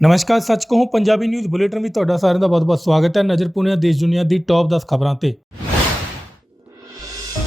ਨਮਸਕਾਰ, ਸੱਚ ਕਹੂੰ, ਪੰਜਾਬੀ ਨਿਊਜ਼ ਬੁਲੇਟਿਨ ਵਿੱਚ ਤੁਹਾਡਾ ਸਾਰਿਆਂ ਦਾ ਬਹੁਤ-ਬਹੁਤ ਸਵਾਗਤ ਹੈ ਨਜ਼ਰ ਪੁਣਿਆ ਦੇਸ਼ ਦੁਨੀਆ ਦੀ ਟੌਪ 10 ਖਬਰਾਂ ਤੇ।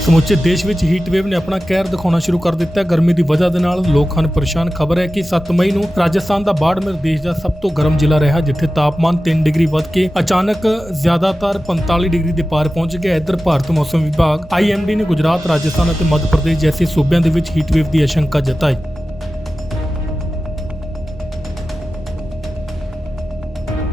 ਸਮੁੱਚੇ ਦੇਸ਼ ਵਿੱਚ ਹੀਟ ਵੇਵ ਨੇ ਆਪਣਾ ਕਹਿਰ ਦਿਖਾਉਣਾ ਸ਼ੁਰੂ ਕਰ ਦਿੱਤਾ ਗਰਮੀ ਦੀ ਵਜ੍ਹਾ ਦੇ ਨਾਲ ਲੋਕ ਹਨ ਪਰੇਸ਼ਾਨ। ਖਬਰ ਹੈ ਕਿ 7 ਮਈ ਨੂੰ ਰਾਜਸਥਾਨ ਦਾ ਬਾੜਮੇਰ ਦੇਸ਼ ਦਾ ਸਭ ਤੋਂ ਗਰਮ ਜ਼ਿਲ੍ਹਾ ਰਿਹਾ, ਜਿੱਥੇ ਤਾਪਮਾਨ 3 ਡਿਗਰੀ ਵੱਧ ਕੇ ਅਚਾਨਕ ਜ਼ਿਆਦਾਤਰ 45 ਡਿਗਰੀ ਦੇ ਪਾਰ ਪਹੁੰਚ ਗਿਆ। ਇੱਧਰ ਭਾਰਤ ਮੌਸਮ ਵਿਭਾਗ ਆਈਐਮਡੀ ਨੇ ਗੁਜਰਾਤ, ਰਾਜਸਥਾਨ ਅਤੇ ਮੱਧ ਪ੍ਰਦੇਸ਼ ਜੈਸੇ ਸੂਬਿਆਂ ਦੇ ਵਿੱਚ ਹੀਟ ਵੇਵ ਦੀ ਆਸ਼ੰਕਾ ਜਤਾਈ।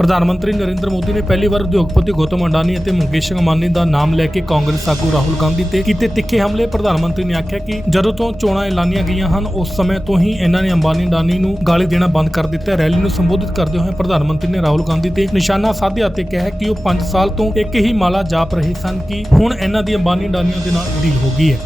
ਪ੍ਰਧਾਨ ਮੰਤਰੀ ਨਰਿੰਦਰ ਮੋਦੀ ਨੇ ਪਹਿਲੀ ਵਾਰ ਉਦਯੋਗਪਤੀ ਗੌਤਮ ਅੰਡਾਨੀ ਅਤੇ ਮੁਕੇਸ਼ ਅੰਬਾਨੀ ਦਾ ਨਾਮ ਲੈ ਕੇ ਕਾਂਗਰਸ ਆਗੂ ਰਾਹੁਲ ਗਾਂਧੀ ਤੇ ਕੀਤੇ ਤਿੱਖੇ ਹਮਲੇ, ਪ੍ਰਧਾਨ ਮੰਤਰੀ ਨੇ ਆਖਿਆ ਕਿ ਜਦੋਂ ਤੋਂ ਚੋਣਾਂ ਐਲਾਨੀਆਂ ਗਈਆਂ ਹਨ, ਉਸ ਸਮੇਂ ਤੋਂ ਹੀ ਇਹਨਾਂ ਨੇ ਅੰਬਾਨੀ ਅੰਡਾਨੀ ਨੂੰ ਗਾਲੀ ਦੇਣਾ ਬੰਦ ਕਰ ਦਿੱਤਾ। ਰੈਲੀ ਨੂੰ ਸੰਬੋਧਿਤ ਕਰਦੇ ਹੋਏ ਪ੍ਰਧਾਨ ਮੰਤਰੀ ਨੇ ਰਾਹੁਲ ਗਾਂਧੀ ਤੇ ਨਿਸ਼ਾਨਾ ਸਾਧਿਆ ਤੇ ਕਿਹਾ ਕਿ ਉਹ 5 ਸਾਲ ਤੋਂ ਇੱਕ ਹੀ ਮਾਲਾ ਜਾਪ ਰਹੇ ਸਨ ਕਿ ਹੁਣ ਇਹਨਾਂ ਦੀ ਅੰਬਾਨੀ ਅਡਾਨੀਆਂ ਦੇ ਨਾਲ ਡੀਲ ਹੋ ਗਈ ਹੈ।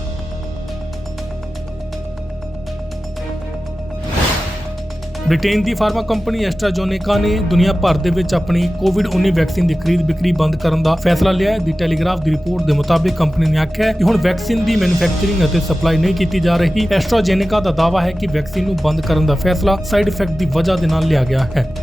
ਬ੍ਰਿਟੇਨ ਦੀ ਫਾਰਮਾ ਕੰਪਨੀ ਐਸਟਰਾਜੋਨੇਕਾ ਨੇ ਦੁਨੀਆ ਭਰ ਦੇ ਵਿੱਚ ਆਪਣੀ ਕੋਵਿਡ-19 ਵੈਕਸੀਨ ਦੀ ਖਰੀਦ ਵਿਕਰੀ ਬੰਦ ਕਰਨ ਦਾ ਫੈਸਲਾ ਲਿਆ ਹੈ। ਦੀ ਟੈਲੀਗ੍ਰਾਫ ਦੀ ਰਿਪੋਰਟ ਦੇ ਮੁਤਾਬਿਕ ਕੰਪਨੀ ਨੇ ਆਖਿਆ ਹੈ ਕਿ ਹੁਣ ਵੈਕਸੀਨ ਦੀ ਮੈਨੂਫੈਕਚਰਿੰਗ ਅਤੇ ਸਪਲਾਈ ਨਹੀਂ ਕੀਤੀ ਜਾ ਰਹੀ। ਐਸਟਰਾਜੇਨੇਕਾ ਦਾ ਦਾਅਵਾ ਹੈ ਕਿ ਵੈਕਸੀਨ ਨੂੰ ਬੰਦ ਕਰਨ ਦਾ ਫੈਸਲਾ ਸਾਈਡ ਇਫੈਕਟ ਦੀ ਵਜ੍ਹਾ ਦੇ ਨਾਲ ਲਿਆ ਗਿਆ ਹੈ।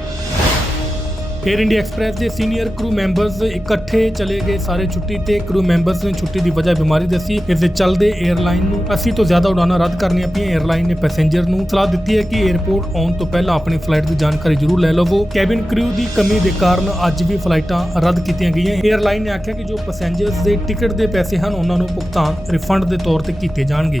ਏਅਰ ਇੰਡੀਆ ਐਕਸਪ੍ਰੈਸ ਦੇ ਸੀਨੀਅਰ ਕਰੂ ਮੈਂਬਰਸ ਇਕੱਠੇ ਚਲੇ ਗਏ ਸਾਰੇ ਛੁੱਟੀ ਤੇ ਕਰੂ ਮੈਂਬਰਸ ਨੇ ਛੁੱਟੀ ਦੀ ਵਜ੍ਹਾ ਬਿਮਾਰੀ ਦੱਸੀ। ਇਸ ਦੇ ਚਲਦੇ ਏਅਰਲਾਈਨ ਨੂੰ 80 ਤੋਂ ਜ਼ਿਆਦਾ ਉਡਾਨਾਂ ਰੱਦ ਕਰਨੀਆਂ ਪਈਆਂ। ਏਅਰਲਾਈਨ ਨੇ ਪੈਸੇਂਜਰ ਨੂੰ ਸਲਾਹ ਦਿੱਤੀ ਹੈ ਕਿ ਏਅਰਪੋਰਟ ਆਉਣ ਤੋਂ ਪਹਿਲਾਂ ਆਪਣੀ ਫਲਾਈਟ ਦੀ ਜਾਣਕਾਰੀ ਜ਼ਰੂਰ ਲੈ ਲਵੋ। ਕੈਬਿਨ ਕਰੂ ਦੀ ਕਮੀ ਦੇ ਕਾਰਨ ਅੱਜ ਵੀ ਫਲਾਈਟਾਂ ਰੱਦ ਕੀਤੀਆਂ ਗਈਆਂ। ਏਅਰਲਾਈਨ ਨੇ ਆਖਿਆ ਕਿ ਜੋ ਪੈਸੇਂਜਰਸ ਦੇ ਟਿਕਟ ਦੇ ਪੈਸੇ ਹਨ, ਉਹਨਾਂ ਨੂੰ ਭੁਗਤਾਨ ਰਿਫੰਡ ਦੇ ਤੌਰ ਤੇ ਕੀਤੇ ਜਾਣਗੇ।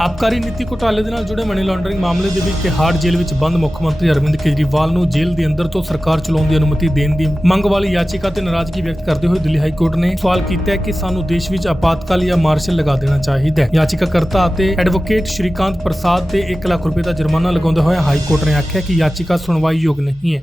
ਆਬਕਾਰੀ ਨੀਤੀ ਘੁਟਾਲੇ ਦੇ ਨਾਲ ਜੁੜੇ ਮਨੀ ਲਾਂਡਰਿੰਗ ਮਾਮਲੇ ਦੇ ਵਿੱਚ ਤਿਹਾੜ ਜੇਲ੍ਹ ਵਿੱਚ ਬੰਦ ਮੁੱਖ ਮੰਤਰੀ ਅਰਵਿੰਦ ਕੇਜਰੀਵਾਲ ਨੂੰ ਜੇਲ੍ਹ ਦੇ ਅੰਦਰ ਤੋਂ ਸਰਕਾਰ ਚਲਾਉਣ ਦੀ ਅਨੁਮਤੀ ਦੇਣ ਦੀ ਮੰਗ ਵਾਲੀ ਯਾਚਿਕਾ ਤੇ ਨਾਰਾਜ਼ਗੀ ਵਿਅਕਤ ਕਰਦੇ ਹੋਏ ਦਿੱਲੀ ਹਾਈ ਕੋਰਟ ਨੇ ਸਵਾਲ ਕੀਤਾ ਹੈ ਕਿ ਸਾਨੂੰ ਦੇਸ਼ ਵਿੱਚ ਆਪਾਤਕਾਲ ਜਾਂ ਮਾਰਸ਼ਲ ਲਗਾ ਦੇਣਾ ਚਾਹੀਦਾ ਹੈ। ਯਾਚੀਕਾਕਰਤਾ ਅਤੇ ਐਡਵੋਕੇਟ ਸ਼੍ਰੀਕਾਂਤ ਪ੍ਰਸਾਦ ਤੇ 1 ਲੱਖ ਰੁਪਏ ਦਾ ਜੁਰਮਾਨਾ ਲਗਾਉਂਦੇ ਹੋਏ ਹਾਈ ਕੋਰਟ ਨੇ ਆਖਿਆ ਕਿ ਯਾਚਿਕਾ ਸੁਣਵਾਈ ਯੋਗ ਨਹੀਂ ਹੈ।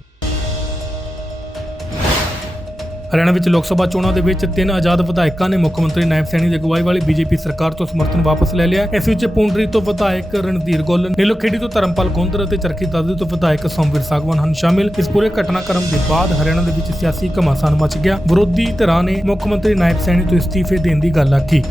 ਹਰਿਆਣਾ ਵਿੱਚ ਲੋਕ ਸਭਾ ਚੋਣਾਂ ਦੇ ਵਿੱਚ ਤਿੰਨ ਆਜ਼ਾਦ ਵਿਧਾਇਕਾਂ ਨੇ ਮੁੱਖ ਮੰਤਰੀ ਨਾਇਬ ਸੈਣੀ ਦੀ ਅਗਵਾਈ ਵਾਲੀ ਬੀਜੇਪੀ ਸਰਕਾਰ ਤੋਂ ਸਮਰਥਨ ਵਾਪਸ ਲੈ ਲਿਆ। ਇਸ ਵਿੱਚ ਪੂੰਡਰੀ ਤੋਂ ਵਿਧਾਇਕ ਰਣਧੀਰ ਗੋਲਨ ਨੀਲੋਖੇੜੀ ਤੋਂ ਧਰਮਪਾਲ ਗੋਂਦਰ ਅਤੇ ਚਰਖੀ ਦਾਦੀ ਤੋਂ ਵਿਧਾਇਕ ਸੋਮਵੀਰ ਸਾਗਵਾਨ ਹਨ ਸ਼ਾਮਿਲ। ਇਸ ਪੂਰੇ ਘਟਨਾਕ੍ਰਮ ਦੇ ਬਾਅਦ ਹਰਿਆਣਾ ਦੇ ਵਿੱਚ ਸਿਆਸੀ ਘਮਾਸਾਨ ਮਚ ਗਿਆ। ਵਿਰੋਧੀ ਧਿਰਾਂ ਨੇ ਮੁੱਖ ਮੰਤਰੀ ਨਾਇਬ ਸੈਣੀ ਤੋਂ ਅਸਤੀਫੇ ਦੇਣ ਦੀ ਗੱਲ ਆਖੀ।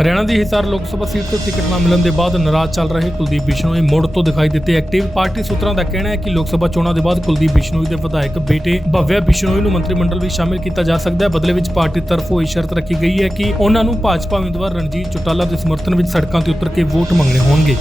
ਹਰਿਆਣਾ ਦੀ ਹਿਸਾਰ ਲੋਕ ਸਭਾ ਸੀਟ ਤੋਂ ਟਿਕਟ ਨਾ ਮਿਲਣ ਦੇ ਬਾਅਦ ਨਾਰਾਜ਼ ਚੱਲ ਰਹੇ ਕੁਲਦੀਪ ਬਿਸ਼ਨੋਈ। ਮੁੜ ਤੋਂ ਦਿਖਾਈ ਦਿੱਤੇ ਐਕਟਿਵ ਪਾਰਟੀ ਸੂਤਰਾਂ ਦਾ ਕਹਿਣਾ ਹੈ ਕਿ ਲੋਕ ਸਭਾ ਚੋਣਾਂ ਦੇ ਬਾਅਦ ਕੁਲਦੀਪ ਬਿਸ਼ਨੋਈ ਦੇ ਵਿਧਾਇਕ ਬੇਟੇ ਭਵਿਆ ਬਿਸ਼ਨੋਈ ਨੂੰ ਮੰਤਰੀ ਮੰਡਲ ਵਿੱਚ ਸ਼ਾਮਿਲ ਕੀਤਾ ਜਾ ਸਕਦਾ ਹੈ। ਬਦਲੇ ਵਿੱਚ ਪਾਰਟੀ ਤਰਫੋਂ ਇਹ ਸ਼ਰਤ ਰੱਖੀ ਗਈ ਹੈ ਕਿ ਉਹਨਾਂ ਨੂੰ ਭਾਜਪਾ ਉਮੀਦਵਾਰ ਰਣਜੀਤ ਚੁਟਾਲਾ ਦੇ ਸਮਰਥਨ ਵਿੱਚ ਸੜਕਾਂ ਤੇ ਉਤਰ ਕੇ ਵੋਟ ਮੰਗਣੇ ਹੋਣਗੇ।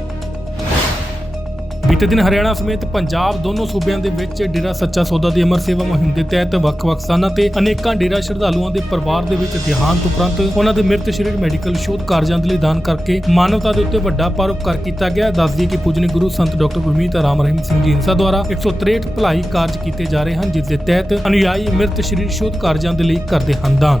ਬੀਤੇ ਦਿਨ ਹਰਿਆਣਾ ਸਮੇਤ ਪੰਜਾਬ ਦੋਨੋਂ ਸੂਬਿਆਂ ਦੇ ਵਿੱਚ ਡੇਰਾ ਸੱਚਾ ਸੌਦਾ ਦੀ ਅਮਰ ਸੇਵਾ ਮੁਹਿੰਮ ਦੇ ਤਹਿਤ ਵੱਖ-ਵੱਖ ਸਥਾਨਾਂ ਤੇ ਅਨੇਕਾਂ ਡੇਰਾ ਸ਼ਰਧਾਲੂਆਂ ਦੇ ਪਰਿਵਾਰ ਦੇ ਵਿੱਚ ਦੇਹਾਂਤ ਉਪਰੰਤ ਉਹਨਾਂ ਦੇ ਮ੍ਰਿਤ ਸਰੀਰ ਮੈਡੀਕਲ ਸ਼ੋਧ ਕਾਰਜਾਂ ਦੇ ਲਈ ਦਾਨ ਕਰਕੇ ਮਾਨਵਤਾ ਦੇ ਉੱਤੇ ਵੱਡਾ ਪਰਉਪਕਾਰ ਕੀਤਾ ਗਿਆ। ਦੱਸਦੀ ਕਿ ਪੂਜਨੀ ਗੁਰੂ ਸੰਤ ਡਾਕਟਰ ਗੁਰਮੀਤ ਰਾਮ ਰਹੀਮ ਸਿੰਘ ਜੀ ਇੰਸਾ ਦੁਆਰਾ 163 ਭਲਾਈ ਕਾਰਜ ਕੀਤੇ ਜਾ ਰਹੇ ਹਨ, ਜਿਸ ਦੇ ਤਹਿਤ ਅਨੁਯਾਈ ਮ੍ਰਿਤ ਸਰੀਰ ਸ਼ੋਧ ਕਾਰਜਾਂ ਦੇ ਲਈ ਕਰਦੇ ਹਨ ਦਾਨ।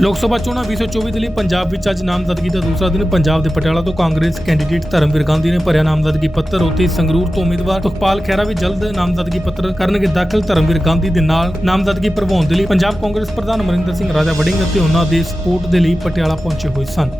ਲੋਕ ਸਭਾ ਚੋਣਾਂ 2024 ਦੇ ਲਈ ਪੰਜਾਬ ਵਿੱਚ ਅੱਜ ਨਾਮਜ਼ਦਗੀ ਦਾ ਦੂਸਰਾ ਦਿਨ। ਪੰਜਾਬ ਦੇ ਪਟਿਆਲਾ ਤੋਂ ਕਾਂਗਰਸ ਕੈਂਡੀਡੇਟ ਧਰਮਵੀਰ ਗਾਂਧੀ ਨੇ ਭਰਿਆ ਨਾਮਜ਼ਦਗੀ ਪੱਤਰ। ਉੱਤੇ ਸੰਗਰੂਰ ਤੋਂ ਉਮੀਦਵਾਰ ਸੁਖਪਾਲ ਖਹਿਰਾ ਵੀ ਜਲਦ ਨਾਮਜ਼ਦਗੀ ਪੱਤਰ ਕਰਨਗੇ ਦਾਖਲ। ਧਰਮਵੀਰ ਗਾਂਧੀ ਦੇ ਨਾਲ ਨਾਮਜ਼ਦਗੀ ਭਰਵਾਉਣ ਦੇ ਲਈ ਪੰਜਾਬ ਕਾਂਗਰਸ ਪ੍ਰਧਾਨ ਅਮਰਿੰਦਰ ਸਿੰਘ ਰਾਜਾ ਵੜਿੰਗ ਅਤੇ ਉਹਨਾਂ ਦੇ ਸਪੋਰਟ ਦੇ ਲਈ ਪਟਿਆਲਾ ਪਹੁੰਚੇ ਹੋਏ ਸਨ।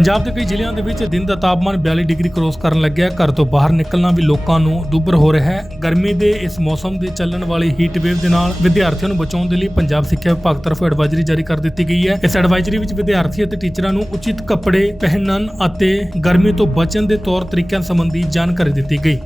ਪੰਜਾਬ ਦੇ ਕਈ ਜ਼ਿਲ੍ਹਿਆਂ ਦੇ ਵਿੱਚ ਦਿਨ ਦਾ ਤਾਪਮਾਨ 42 ਡਿਗਰੀ ਕ੍ਰੋਸ ਕਰਨ ਲੱਗਿਆ ਘਰ ਤੋਂ ਬਾਹਰ ਨਿਕਲਣਾ ਵੀ ਲੋਕਾਂ ਨੂੰ ਦੁੱਭਰ ਹੋ ਰਿਹਾ ਹੈ। ਗਰਮੀ ਦੇ ਇਸ ਮੌਸਮ ਦੇ ਚੱਲਣ ਵਾਲੀ ਹੀਟ ਵੇਵ ਦੇ ਨਾਲ ਵਿਦਿਆਰਥੀਆਂ ਨੂੰ ਬਚਾਉਣ ਦੇ ਲਈ ਪੰਜਾਬ ਸਿੱਖਿਆ ਵਿਭਾਗ ਤਰਫੋਂ ਐਡਵਾਈਜ਼ਰੀ ਜਾਰੀ ਕਰ ਦਿੱਤੀ ਗਈ ਹੈ। ਇਸ ਐਡਵਾਈਜ਼ਰੀ ਵਿੱਚ ਵਿਦਿਆਰਥੀ ਅਤੇ ਟੀਚਰਾਂ ਨੂੰ ਉਚਿਤ ਕੱਪੜੇ ਪਹਿਨਣ ਅਤੇ ਗਰਮੀ ਤੋਂ ਬਚਣ ਦੇ ਤੌਰ ਤਰੀਕਿਆਂ ਸੰਬੰਧੀ ਜਾਣਕਾਰੀ ਦਿੱਤੀ ਗਈ।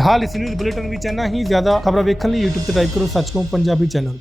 ਹਾਲ ਇਸ ਨਿਊਜ਼ ਬੁਲੇਟਿਨ ਵਿੱਚ ਇੰਨਾ ਹੀ। ਜ਼ਿਆਦਾ ਖਬਰਾਂ ਵੇਖਣ ਲਈ YouTube ਤੇ ਟਾਈਪ ਕਰੋ ਸੱਚ ਪੰਜਾਬੀ ਚੈਨਲ